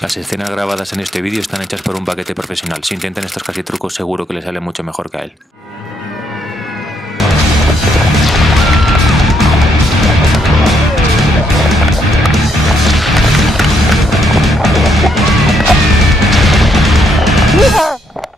Las escenas grabadas en este vídeo están hechas por un paquete profesional. Si intentan estos casi trucos seguro que les sale mucho mejor que a él.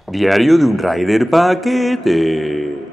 Diario de un Rider Paquete.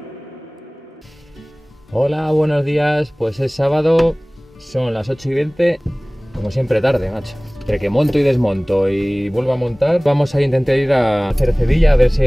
Hola, buenos días. Pues es sábado, son las 8 y 20, como siempre tarde, macho. Entre que monto y desmonto y vuelvo a montar, vamos a intentar ir a Cercedilla a ver si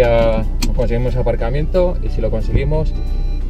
conseguimos aparcamiento y si lo conseguimos,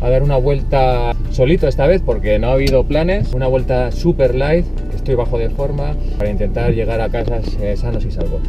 a dar una vuelta solito esta vez porque no ha habido planes. Una vuelta super light, estoy bajo de forma, para intentar llegar a casas eh, sanos y salvos.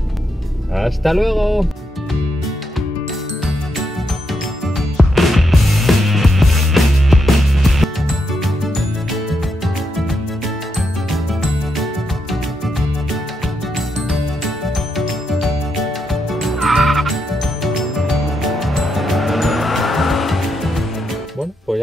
¡Hasta luego!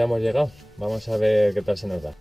Ya hemos llegado. Vamos a ver qué tal se nos da.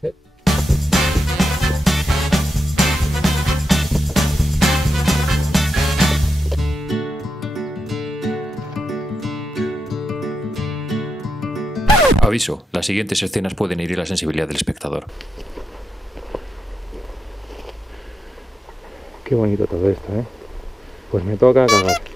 Aviso, las siguientes escenas pueden herir la sensibilidad del espectador. Qué bonito todo esto, ¿eh? Pues me toca cagar.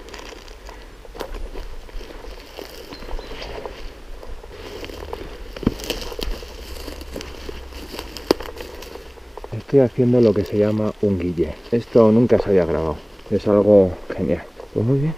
Haciendo lo que se llama un guille. Esto nunca se había grabado. Es algo genial. Pues muy bien.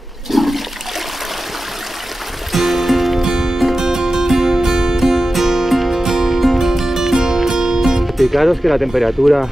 Fijaros que la temperatura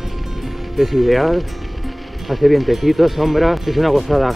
es ideal, hace vientecito, sombra, es una gozada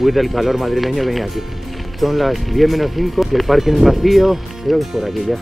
huir del calor madrileño venir aquí. Son las 10 menos 5 y el parking es vacío, creo que es por aquí ya.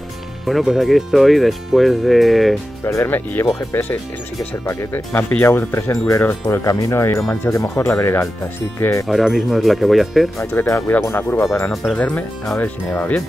Bueno, pues aquí estoy después de perderme y llevo GPS, eso sí que es el paquete. Me han pillado tres endureros por el camino y me han dicho que mejor la vereda alta, así que ahora mismo es la que voy a hacer. Me ha dicho que tenga cuidado con una curva para no perderme, a ver si me va bien.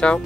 Chao.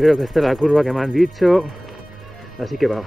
Creo que esta es la curva que me han dicho, así que va.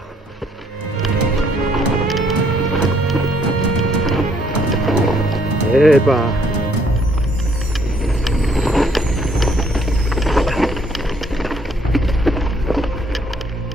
¡Epa!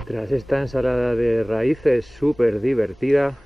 Tras esta ensalada de raíces súper divertida,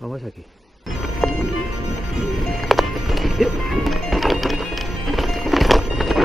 vamos aquí.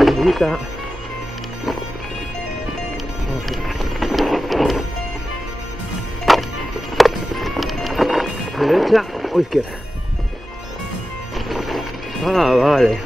Subidita. Derecha o izquierda. Ah, vale.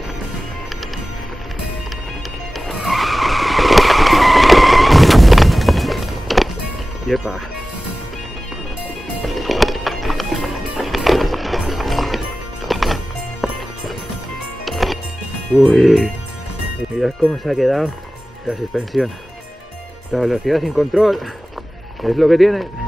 Yepa. Uy, mirad cómo se ha quedado la suspensión. La velocidad sin control es lo que tiene.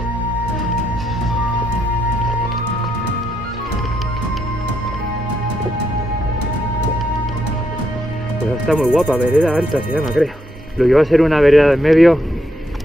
Pues está muy guapa, vereda alta se llama, creo. Lo que iba a ser una vereda en medio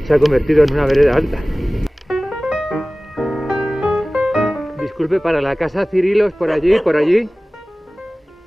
se ha convertido en una vereda alta. Disculpe, para la casa Cirilos, por allí, por allí.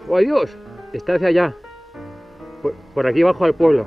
¡Oh, Dios! Está hacia allá. Por, aquí bajo al pueblo.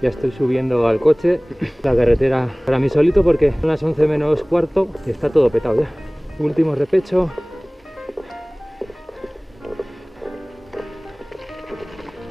Ya estoy subiendo al coche, la carretera para mí solito porque son las 11 menos cuarto y está todo petado ya. Último repecho.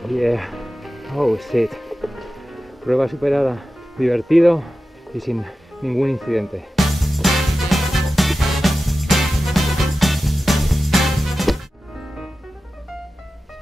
Yeah. Oh shit. Prueba superada. Divertido y sin ningún incidente.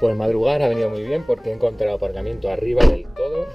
Pues madrugar ha venido muy bien porque he encontrado aparcamiento arriba del todo.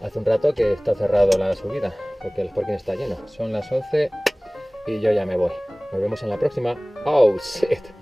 Hace un rato que está cerrado la subida porque el parking está lleno. Son las 11 y yo ya me voy. Nos vemos en la próxima. Oh shit.